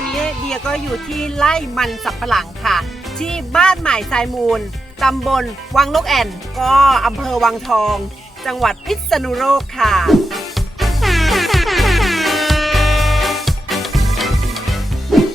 อนนี้เดียก็อยู่ที่ไร่มันสับปะหลังค่ะ ที่บ้านใหม่ทรายมูลตำบลวังนกแอ่น ก็อำเภอวังทอง จังหวัดพิษณุโลกค่ะ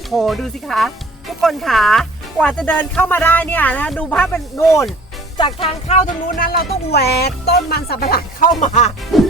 โหดูสิคะทุกคนคะกว่าจะเดินเข้ามาได้เนี่ยนะดูภาพเป็นโน่นจากทางเข้าตรงนู้นนั้นเราต้องแหวกต้นมันสับปะหลังเข้ามา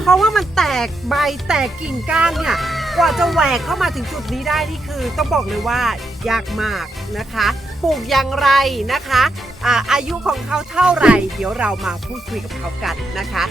เพราะว่ามันแตกใบแตกกิ่งก้านเนี่ย กว่าจะแหวกเข้ามาถึงจุดนี้ได้นี่คือ ต้องบอกเลยว่ายากมากนะคะ ปลูกอย่างไรนะคะอาอายุของเขาเท่าไหร่ เดี๋ยวเรามาพูดคุยกับเขากันนะคะ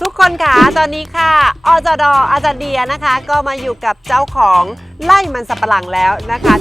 ทุกคนค่ะตอนนี้ค่ะอจดอาจารย์เดียนะคะ ก็มาอยู่กับเจ้าของไล่มันสับปะหลังแล้วนะคะ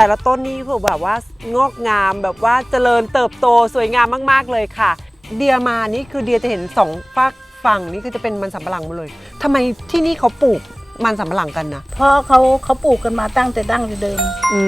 แต่ละต้นนี้คือแบบว่างอกงามแบบว่าเจริญเติบโตสวยงามมาก ๆ เลยค่ะ เดียมานี่คือเดียจะเห็นสองฝากฝั่งนี่คือจะเป็นมันสำปะหลังหมดเลยทำไมที่นี่เขาปลูกมันสำปะหลังกันนะเพราะเขาเขาปลูกกันมาตั้งแต่ดั้งแต่เดิม อื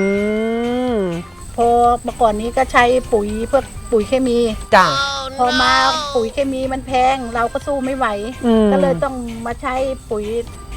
มพอเมื่อก่อนนี้ก็ใช้ปุ๋ยเพื่อปุ๋ยเคมี จ้ะ พอมาปุ๋ยเคมีมันแพง เราก็สู้ไม่ไหว อืมก็เลยต้องมาใช้ปุ๋ย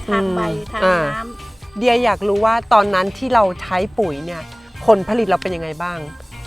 ทางใบอืมทางอ่า น้ำ เดียอยากรู้ว่าตอนนั้นที่เราใช้ปุ๋ยเนี่ยผลผลิตเราเป็นยังไงบ้าง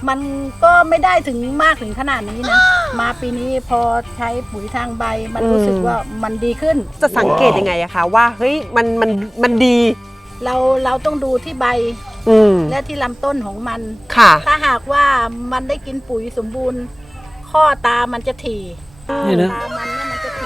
มันก็ไม่ได้ถึงมากถึงขนาดนี้นะ มาปีนี้พอใช้ปุ๋ยทางใบ มันอืมรู้สึกว่ามันดีขึ้น จะสังเกตยังไงอะคะว่าเฮ้ยมันมันมันดี เราเราต้องดูที่ใบอืมและที่ลำต้นของมัน ค่ะ ถ้าหากว่ามันได้กินปุ๋ยสมบูรณ์ ข้อตามันจะถี่นี่นะ ตามันเนี่ยมันจะถี่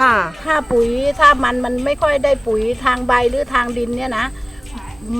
ค่ะ ถ้าปุ๋ยถ้ามันมันไม่ค่อยได้ปุ๋ยทางใบหรือทางดินเนี่ยนะ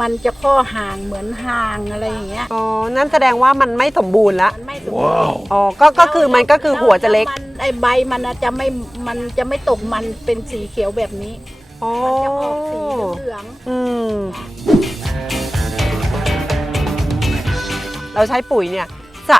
มันจะข้อห่างเหมือนห่างอะไรอย่างเงี้ยอ๋อ นั่นแสดงว่ามันไม่สมบูรณ์ละ มันไม่สมบูรณ์อ๋อ ก็ ก็คือมันก็คือหัวจะเล็ก แมันไอใบมันน่ะจะไม่มันจะไม่ตกมันเป็นสีเขียวแบบนี้อ๋อ มันจะออกสีเหลืองอืม เราใช้ปุ๋ยเนี่ย จะ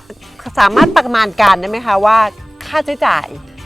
สามารถประมาณการได้ไหมคะว่า ค่าใช้จ่ายๆ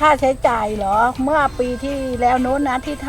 ค่าใช้จ่ายเหรอ เมื่อปีที่แล้วโน้นนะที่ท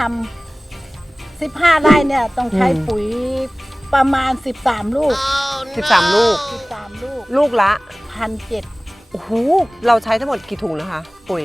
ำสิบห้าไร่เนี่ยต้องใช้อืมปุ๋ยประมาณสิบสามลูก13 ลูก สิบสามลูกลูกละพันเจ็ดโอ้โหเราใช้ทั้งหมดกี่ถุงนะคะ ปุ๋ย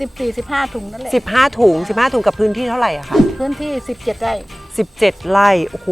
สิบสี่สิบห้าถุงนั่นแหละ15 ถุง 15 ถุงกับพื้นที่เท่าไหร่อะคะพื้นที่สิบเจ็ดไร่17 ไร่ โอ้โห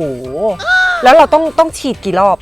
แล้วเราต้องต้องฉีดกี่รอบ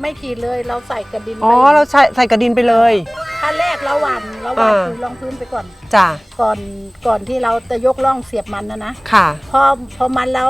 ไม่ขีดเลยเราใส่กระดินอ๋อไปเราใช้ใส่กระดินไปเลย ขั้นแรกเราหว่านเราหว่านอ่าปุ๋ยรองพื้นไปก่อน จ้ะก่อนก่อนที่เราจะยกร่องเสียบมันนะนะค่ะ พอพอมันเรา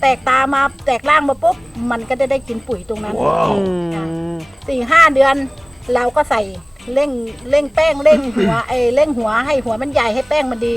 แตกตามาแตกร่างมาปุ๊บมันก็จะได้กินปุ๋ยตรงนั้นอืม สี่ห้าเดือนเราก็ใส่เร่งเร่งแป้งเร่งหัวไอ้เร่งหัวให้หัวมันใหญ่ให้แป้งมันดี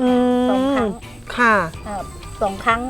อืสองครั้มงค่ะ อ่าสองครั้ง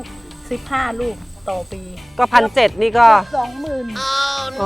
สิบห้าลูก ต่อปีก็พันเจ็ดนี่ก็ สองหมื่นโอ้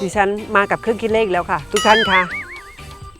ดิฉันมากับเครื่องคิดเลขแล้วค่ะ ทุกท่านค่ะ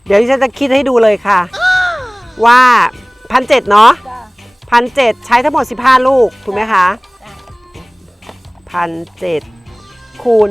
เดี๋ยวดิฉันจะคิดให้ดูเลยค่ะ ว่าพันเจ็ดเนาะจ้าพันเจ็ดใช้ทั้งหมด 15 ลูก ถูกไหมคะจ้ะพันเจ็ดคูณ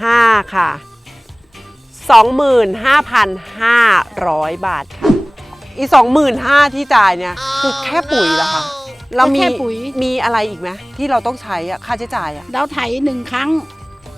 15 ค่ะ 25,500 บาทค่ะ อี 25,000ที่จ่ายเนี่ย คือแค่ปุ๋ยเหรอคะ เรามีแค่ปุ๋ย มีอะไรอีกไหมที่เราต้องใช้อะค่าใช้จ่ายอะ เราไถหนึ่งครั้ง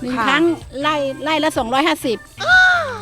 หนึ่งค่ะครั้งไล่ไล่ละสองร้อยห้าสิบ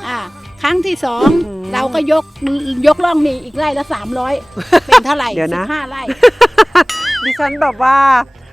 อ่าครั้งที่สองอืมเราก็ยกยกล่องนี่อีกไร่ละสามร้อยเป็นเท่าไหร่เดี๋ยวนะ สิบห้าไร่ ดิฉันแบบว่า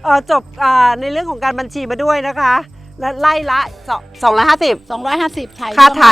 เอ่อจบอ่าในเรื่องของการบัญชีมาด้วยนะคะ และไล่ละสองร้อยห้าสิบสองร้อยห้าสิบไถค่าไถ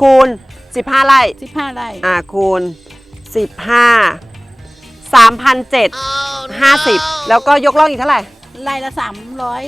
คูณ 15 ไร่สิบห้าไร่อ่าคูณ 15 3,750 แล้วก็ยกล่องอีกเท่าไหร่ไร่ละสามร้อย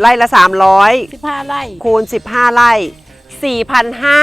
ไร่ละสิบห้าไร่300คูณ 15 ไร่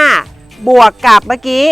4,500 บวกกับเมื่อกี้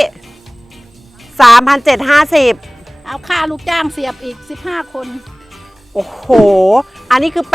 3,750 เอาค่าลูกจ้างเสียบอีกสิบห้าคน โอ้โห อันนี้คือ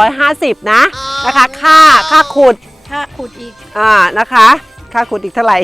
8,250 นะนะคะ ค่าค่าขุด ค่าขุดอีกอ่านะคะ ค่าขุดอีกเท่าไหร่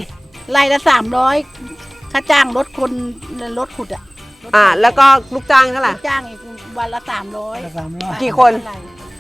ไร่ละสามร้อยค่าจ้างรถคนรถขุดอะรถ อ่าแล้วก็ลูกจ้างเท่าไหร่ลูกจ้างอีกวันละสามร้อยสามร้อยกี่คน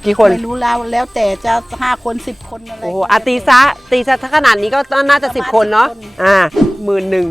กี่คน ไม่รู้แล้วแล้วแต่จะห้าคนสิบคนอะไรโอ้โหอาตีซะตีซะถ้าขนาดนี้ก็น่าจะ10คนเนาะอ่าหมื่นหนึ่ง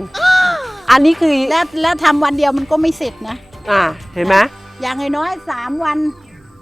อันนี้คือแล้วแล้วทำวันเดียวมันก็ไม่เสร็จนะ อ่าเห็นไหม อย่างน้อยๆสามวัน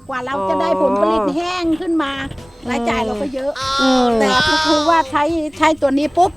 กว่าเราอ๋อจะได้ผลผลิตแห้งขึ้นมารายจ่ายเราก็เยอะอืมแต่ก็คือว่าใช้ใช้ตัวนี้ปุ๊บ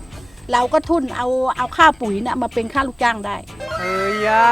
เราก็ทุนเอาเอาค่าปุ๋ยน่ะมาเป็นค่าลูกจ้างได้ เอ้ยอะ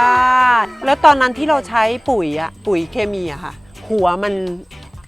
แล้วตอนนั้นที่เราใช้ปุ๋ยอะปุ๋ยเคมีอะค่ะ หัวมัน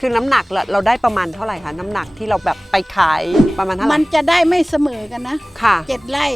คือน้ำหนักเราเราได้ประมาณเท่าไหร่คะน้ำหนักที่เราแบบไปขายประมาณเท่าไหมัร่นจะได้ไม่เสมอกันนะค่ะ เจ็ดไร่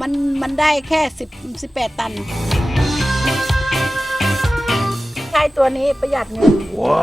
มันมันได้แค่สิบสิบแปดตัน ใช้ตัวนี้ประหยัดเงิน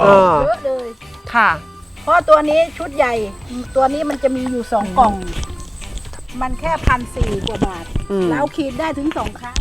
เออ เยอะเลย ค่ะ เพราะตัวนี้ชุดใหญ่ตัวนี้มันจะมีอยู่สองกล่อง มันแค่พันสี่กว่าบาท อืมเราขีดได้ถึงสองครั้ง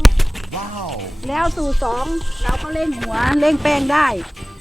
แล้วสู่สองเราก็เร่งหัวเร่งแป้งได้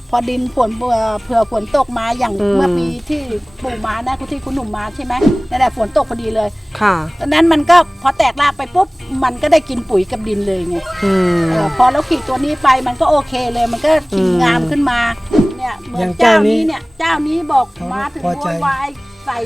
พอดินฝนเผื่อเผื่อฝนตกมาอย่างอืม เมื่อปีที่ปลูกมานะที่คุณหนุ่มมาใช่ไหมนั่นแหละฝนตกพอดีเลยค่ะ ตอนนั้นมันก็พอแตกรากไปปุ๊บมันก็ได้กินปุ๋ยกับดินเลยไง อืม เออพอเราขีดตัวนี้ไปมันก็โอเคเลยมันก็กินอืม งามขึ้นมาเนี่ยเหมืออนย่างเจ้าเจ้านี้นี้เนี่ยเจ้านี้บอกเขามาถึงพอโวใจ ยวายใส่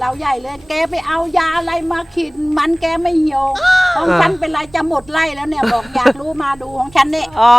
เราใหญ่เลย แกไปเอายาอะไรมาขีดมันแกไม่โยงของฉันเป็นไรจะหมดไร่แล้วเนี่ยบอกอยากรู้มาดูของฉันเนี่ยอ๋อ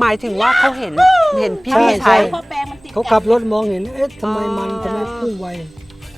หมายถึงว่าเขาเห็นเห็นพี่ใช่พี่ใช่ใช้เพราะแปลงมันติดเขาขับรถมองเห็น เอ๊ะทำไมมันทำไมพุ่งไว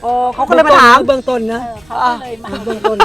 โอ้เขาก็เลยมาถาม เบื้องต้นเอนะอเขาก็เลยมาเบื้องต้น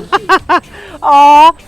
อ๋อ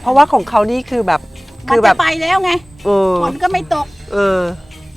เพราะว่าของเขานี่คือแบบ มัคืนอแบจะบ ไปแล้วไงเออฝนก็ไม่ตก เออ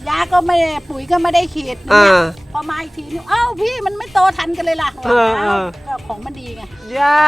ยาก็ไม่ได้ปุ๋ยก็ไม่ได้ขีดอ่า เนี่ยพอมาอีกทีนึงอ้าวพี่มันไม่โตทันกันเลยล่ะเออเออ ก็ของมันดีไง ย่า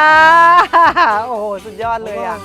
โอ้โห สุดยอดเลยอะ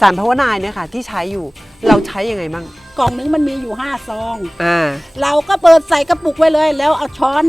สารภาวนายเนี่ยค่ะ ที่ใช้อยู่ เราใช้ยังไงบ้างกล่องนึงมันมีอยู่ห้าซอง อ่า เราก็เปิดใส่กระปุกไว้เลย แล้วเอาช้อน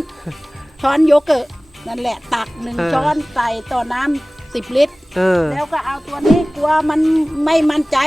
ช้อนโยเกิร์ตนั่นแหละตักหนึ่งเออ ช้อนใส่ต่อน้ำสิบลิตร เออ แล้วก็เอาตัวนี้กลัวมันไม่มั่นใจ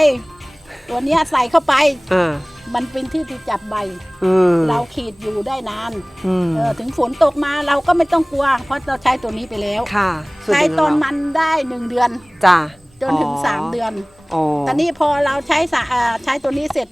ตัวเนี้ยใส่เข้าไปเออมันเป็นที่ที่จับใบ อืมเราขีดอยู่ได้นานอืมเออถึงฝนตกมาเราก็ไม่ต้องกลัว เพราะเราใช้ตัวนี้ไปแล้ว ค่ะสูตรใช้หงตอนเรามันได้หนึ่งเดือนจ้ะจนถึงอ๋อสามเดือน อ๋อตอนนี้พอเราใช้สาอ่าใช้ตัวนี้เสร็จ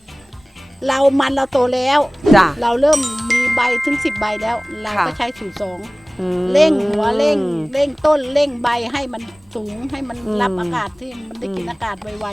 เรามันเราโตแล้ว จ้ะ เราเริ่มมีใบถึงสิบใบแล้ว เราค่ะก็ใช้สูตรสองอืม เร่งหัวเร่งเร่งต้นเร่งใบให้มันสูงให้มันอืมรับอากาศที่มันได้กินอืม อากาศไว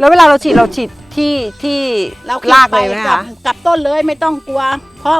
แล้วเวลาเราฉีดเราฉีดที่ที่ๆเราขีลาดกไปเลยไหมกับคะกับต้นเลยไม่ต้องกลัว เพราะ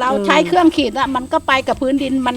เราอืมใช้เครื่องขีดอะมันก็ไปกับพื้นดินมัน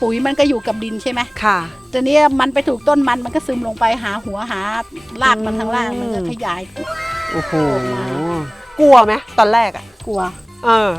ปุ๋ยมันก็อยู่กับดินใช่ไหมค่ะแต่เนี้ยมันไปถูกต้นมันมันก็ซึมลงไปหาหัวหารากมันข้างล่างอืมมันก็ขยาย โอ้โหออกมากลัวไหมตอนแรกอะกลัวเออ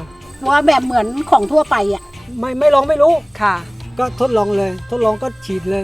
กลัวแบบเหมือนของทั่วไปอะไม่ไม่ลองไม่รู้ ค่ะ ก็ทดลองเลย ทดลองก็ฉีดเลย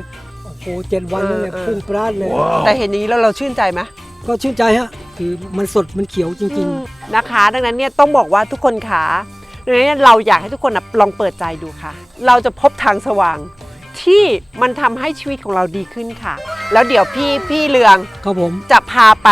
โอ้โหเจ็ดวันนั่นแหละเออเออ พุ่งปราดเลย แต่เห็นอย่างนี้แล้วเราชื่นใจไหม ก็ชื่นใจฮะ คือมันสดมันเขียวจริงๆนะคะดังนั้นเนี่ยต้องบอกว่าทุกคนขาดังนั้นเนี่ยเราอยากให้ทุกคนนะลองเปิดใจดูค่ะ เราจะพบทางสว่าง ที่มันทำให้ชีวิตของเราดีขึ้นค่ะ แล้วเดี๋ยวพี่พี่เรืองครับผม จะพาไป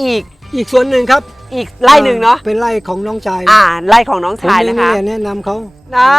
อีกอีกส่วนหนึ่งครับอีกไล่หนึ่งเนาะเป็นไร่ของน้องชายอ่าไล่ของน้องผมชายเอนะงคะเนี่ยแนะนำเขา อ่า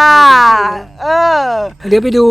เออ เดี๋ยวไปดู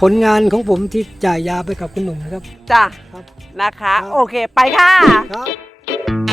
ผลงานของผมที่จ่ายยาไปกับคุณหนุ่มนะครับจ้ะครับนะคะครับโอเคไปค่ะ ครับ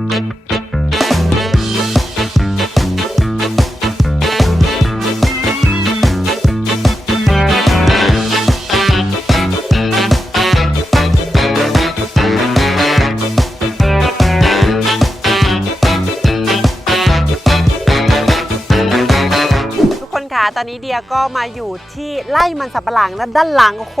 ตอนนี้เดียก็มาอยู่ที่ไร่มันสับปะหลังและด้านหลังโอ้โห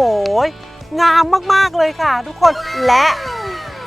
งามมากๆเลยค่ะ ทุกคนและ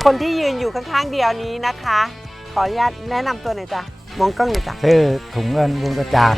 คนที่ยืนอยู่ข้างๆเดียวนี้นะคะ ขออนุญาตแนะนำตัวหน่อยจ้ะมองกล้องหน่อยจ้ะชื่อถุงเงินบุญกระจ่าง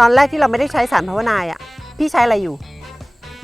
ตอนแรกที่เราไม่ได้ใช้สารภาวนายอะพี่ใช้อะไรอยู่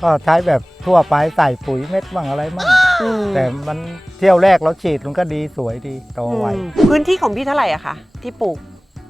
ก็ใช้แบบทั่วไปใส่ปุ๋ยเม็ดบ้างอะไรบ้าง อืมแต่มันเที่ยวแรกเราฉีดมันก็ดีสวยดีโตไวอืมพื้นที่ของพี่เท่าไหร่อะคะที่ปลูก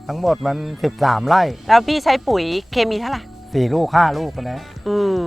ทั้งหมดมัน 13 ไร่แล้วพี่ใช้ปุ๋ยเคมีเท่าไหร่4ลูก 5 ลูกนะ อืม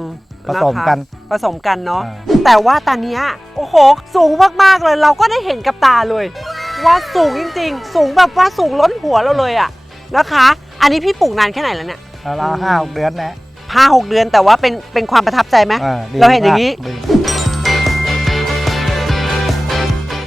ผสมกันนะคะผสมกันเนาะ อ่า แต่ว่าตอนเนี้ยโอ้โห สูงมาก ๆ เลย เราก็ได้เห็นกับตาเลย ว่าสูงจริง ๆ สูงแบบว่าสูงล้นหัวเราเลยอะนะคะ อันนี้พี่ปลูกนานแค่ไหนแล้วเนี่ยแล้วเราห้าหกเดือนนะห้าหกเดือนแต่ว่าเป็นเป็นความประทับใจไหมอ่ดีเราเห็นอย่างนี้ มกดี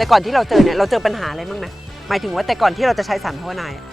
แต่ก่อนที่เราเจอเนี่ยเราเจอปัญหาอะไรบ้างไหมหมายถึงว่าแต่ก่อนที่เราจะใช้สารภาวนายอะ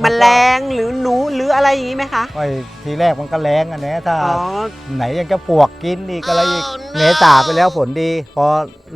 แมันแรงหรือหนูหรืออะไรอย่างนี้ไหมคะ ไอ้ทีแรกมันก็แรงอะนะถ้าอ๋อ ไหนยังจะปวกกินอีกอะไรอีกเมษาไปแล้วฝนดี พอ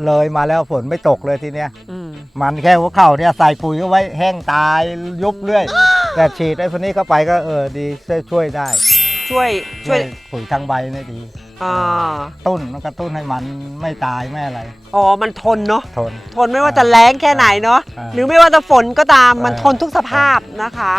เลยมาแล้วฝนไม่ตกเลยทีเนี้ย อืม มันแค่หัวเข่าเนี่ยใส่ปุ๋ยเอาไว้แห้งตายยุบเรื่อย แต่ฉีดไอ้พวกนี้เข้าไปก็เออดีช่วยช่วยได้ช่วยช่วยปุ๋ยทางใบเนี่ยดี อ่าตุ้นมันกระตุ้นให้มันไม่ตายไม่อะไร อ๋อมันทนเนาะทน ทนไม่ว่าจะแรงแค่ไหนเนาะอ่าหรือไม่ว่าจะฝนก็ตามอ่ามัมันทนทุกสภาพนะคะ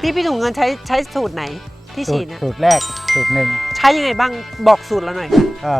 พี่พี่ถุงเงินใช้ใช้สูตรไหนที่สูฉีตดรนะสูตรแรกสูตรหนึ่งใช้ยังไงบ้างบอกสูตรเราหน่อยค่ะ ก็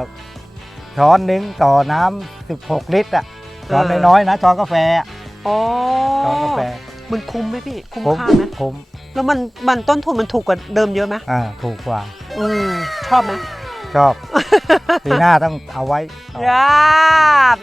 ช้อนหนึ่งต่อน้ำ16 ลิตรอะช้อนเออ น้อยๆนะช้อนกาแฟอะอ๋อช้อนกาแฟมันคุ้มไหมพี่ คุ้มคุ้มค่าไหมคุ้ม แล้วมันมันต้นทุนมันถูกกว่าเดิมเยอะไหมอ่าถูกกว่าอืมชอบไหมชอบ ปีหน้าต้องเอาไว้ต่อย่า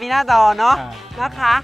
ปีหน้าต่อเนาะ อ่า นะคะ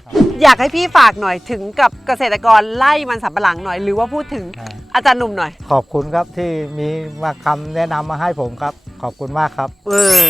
อยากให้พี่ฝากหน่อยถึงกับเกษตรกรไล่มันสำปะหลังหน่อย หรือว่าพูดถึงอ่า อาจารย์หนุ่มหน่อย ขอบคุณครับที่มีมาคำแนะนำมาให้ผมครับ ขอบคุณมากครับ เออ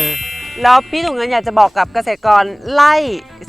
แล้วพี่ถุงเงินอยากจะบอกกับเกษตรกรไล่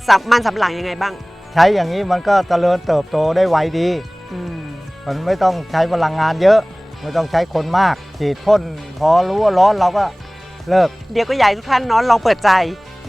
สับมันสำปะหลังยังไงบ้าง ใช้อย่างนี้มันก็เจริญเติบโตได้ไวดี อืม มันไม่ต้องใช้พลังงานเยอะ ไม่ต้องใช้คนมากฉีดพ่นพอรู้ว่าร้อนเราก็เลิก เดี๋ยวก็อยากให้ทุกท่านเนาะลองเปิดใจ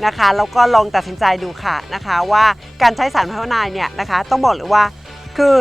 นะคะแล้วก็ลองตัดสินใจดูค่ะนะคะ ว่าการใช้สารพัฒนายเนี่ยนะคะ ต้องบอกเลยว่าคือ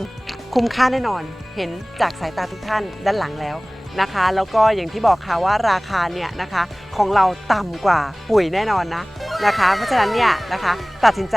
1 คุ้มค่าแน่นอนเห็นจากสายตาทุกท่านด้านหลังแล้ว นะคะ แล้วก็อย่างที่บอกค่ะว่าราคาเนี่ยนะคะของเราต่ำกว่าปุ๋ยแน่นอนนะนะคะ เพราะฉะนั้นเนี่ยนะคะตัดสินใจ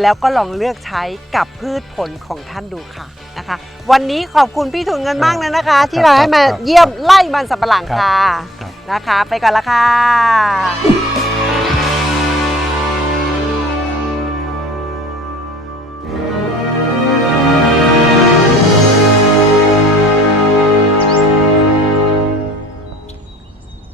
แล้วก็ลองเลือกใช้กับพืชผลของท่านดูค่ะนะคะ วันนี้ขอบคุณพี่ถุนเงินมากเลยนะคะ ที่เราให้มาครับเยี่ยมไล่มันสับปะหลังครับค่ะครับนะคะ ไปก่อนละค่ะ